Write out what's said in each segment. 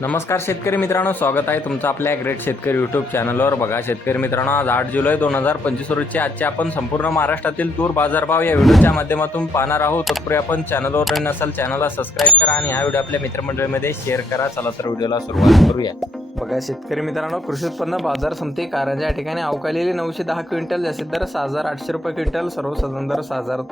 नमस्कार शेतकरी मित्रांनो स्वागत आहे तुमचं आपल्या ग्रेट शेतकरी यूट्यूब चॅनलवर बघा शेतकरी मित्रांनो आज आठ जुलै दोन हजार पंचवीस रोजचे आजचे आपण संपूर्ण महाराष्ट्रातील तूर बाजारभाव या व्हिडिओच्या माध्यमातून पाहणार आहोत. तत्पूर्वी आपण चॅनलवर नवीन असाल चॅनलला सबस्क्राईब करा आणि हा व्हिडिओ आपल्या मित्रमंडळीमध्ये शेअर करा. चला तर व्हिडिओला सुरुवात करूया. बघा शेतकरी मित्रांनो कृषी उत्पन्न बाजार समिती कारंजा या ठिकाणी अवकालेली नऊशे दहा क्विंटल जास्तीत दर सहा हजार आठशे रुपये क्विंटल सर्वसाधारण दर सहा हजार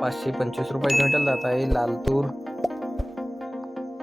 पाचशे पंचवीस रुपये क्विंटल जात आहे. लाल तूर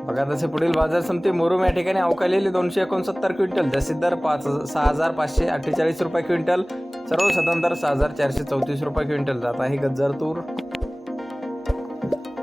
बघा तसे पुढील बाजार समिती मुरुम या ठिकाणी अवकालेली दोनशे एकोणसत्तर क्विंटल जसे दर पाच सहा हजार पाचशे अठ्ठेचाळीस रुपये क्विंटल सर्वसाधारण दर सहा हजार चारशे चौतीस रुपये क्विंटल जात आहे गज्जर तूर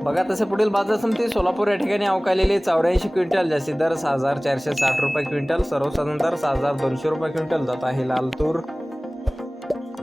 बघा तसे पुढील बाजार समिती सोलापूर या ठिकाणी अवकालेली चौऱ्याऐंशी क्विंटल जास्तीत दर सहा हजार चारशे साठ रुपये क्विंटल सर्वसाधारण दर सहा हजार दोनशे रुपये क्विंटल जात आहे लाल तूर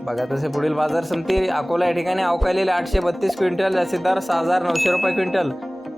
बघा तसे पुढील बाजार समिती अकोला या ठिकाणी अवकालेले आठशे बत्तीस क्विंटल जसे दर सहा हजार नऊशे रुपये क्विंटल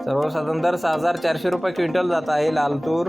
सर्वसाधारण दर सहा हजार चारशे रुपये क्विंटल जात आहे लाल तूर.